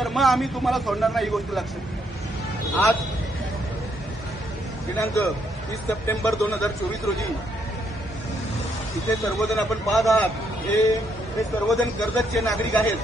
तर मग आम्ही तुम्हाला सोडणार नाही ही गोष्ट लक्षात आज दिनांक तीस सप्टेंबर दोन हजार चोवीस रोजी इथे सर्वजण आपण पाहत आहात. हे हे सर्वजण कर्जतचे नागरिक आहेत.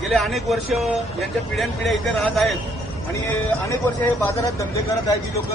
गेले अनेक वर्ष यांच्या पिढ्यानपिढ्या इथे राहत आहेत. आणि अनेक वर्ष हे बाजारात धंदे करत आहेत ही लोक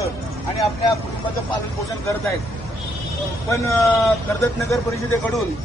आणि आपल्या कुटुंबाचं पालन पोषण करत आहेत. पण कर्जत नगर परिषदेकडून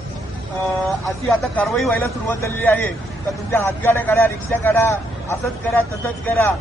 अशी आता कारवाई व्हायला सुरुवात झालेली आहे. तर तुमच्या हातगाड्या काढा रिक्षा काढा असंच करा तसंच करा.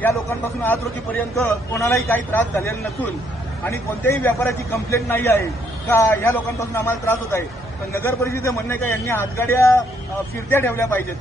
या लोकांपासून आज रोजीपर्यंत कोणालाही काही त्रास झालेला नसून आणि कोणत्याही व्यापाराची कंप्लेंट नाही आहे का या लोकांपासून आम्हाला त्रास होत आहे. पण नगर परिषदेचं म्हणणं आहे का यांनी हातगाड्या फिरत्या ठेवल्या पाहिजेत.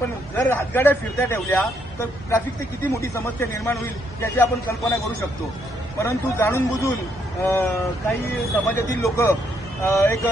पण जर हातगाड्या फिरत्या ठेवल्या तर ट्रॅफिकची किती मोठी समस्या निर्माण होईल याची आपण कल्पना करू शकतो. परंतु जाणून बुजून काही समाजातील लोक एक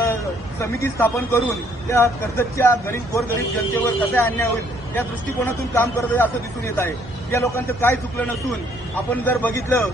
समिती स्थापन करून त्या कर्जतच्या गरीब गोरगरीब जनतेवर कसा अन्याय होईल या दृष्टिकोनातून काम करत आहे असं दिसून येत आहे. या लोकांचं काय चुकलं नसून आपण जर बघितलं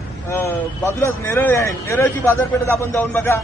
बाजूलाच नेरळ आहे. नेरळची बाजारपेठेत आपण जाऊन बघा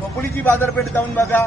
खोपोलीची बाजारपेठ जाऊन बघा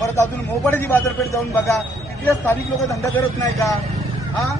परत अजून मोपाड्याची बाजारपेठ जाऊन बघा. इथल्या स्थानिक लोक धंदा करत नाही का? हा?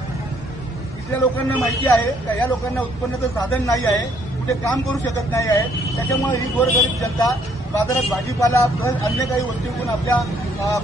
इथल्या लोकांना माहिती आहे का? या लोकांना उत्पन्नाचं साधन नाही आहे कुठे काम करू शकत नाही आहे. त्याच्यामुळे ही गोरगरीब जनता बाजारात भाजीपाला प्लस अन्य काही वस्तू विकून आपल्या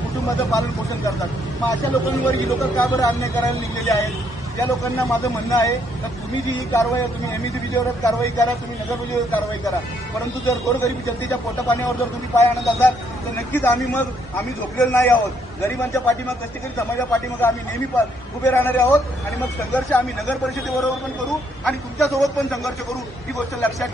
कुटुंबाचं पालन पोषण करतात. मग अशा लोकांवर ही लोक का बरं अन्याय करायला निघलेले आहेत? त्या लोकांना माझं म्हणणं आहे तर तुम्ही जी ही कारवाई तुम्ही एमईसीबीवर कारवाई करा तुम्ही नगरपालिकेवर कारवाई करा. परंतु जर गोरगरीब जनतेच्या पोटापाण्यावर जर तुम्ही पाय आणत असाल तर नक्कीच आम्ही मग आम्ही झोपलेलो नाही आहोत. गरिबांच्या पाठीमाग कष्टकरी समाजाच्या पाठीमाग आम्ही नेहमी उभे राहणारे आहोत. आणि मग संघर्ष आम्ही नगर परिषदेबरोबर पण करू आणि तुमच्यासोबत पण संघर्ष करू. ही गोष्ट लक्षात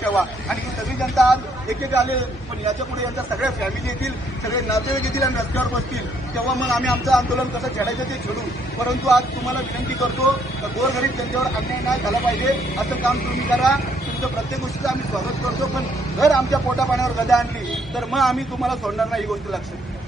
ठेवा. आणि ही सगळी जनता आज एक एक आले पण याच्यापुढे यांच्या सगळ्या फॅमिली येतील सगळे नातेवाईक येतील आणि रस्त्यावर बसतील. तेव्हा मग आम्ही आमचं आंदोलन कसं छेडायचं ते छेडू. परंतु आज तुम्हाला विनंती करतो तर गोरगरीब जनतेवर अन्याय नाही झाला पाहिजे. असं काम तुम्ही करा. तुमचं प्रत्येक गोष्टीचं आम्ही स्वागत करतो पण जर आमच्या पोटापाण्यावर गदा आणली तर मग आम्ही तुम्हाला सोडणार नाही ही गोष्ट लक्षात घ्या.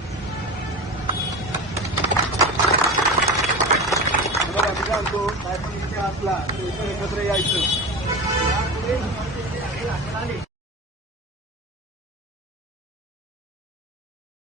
बघा, काय असला तर एकत्र यायचं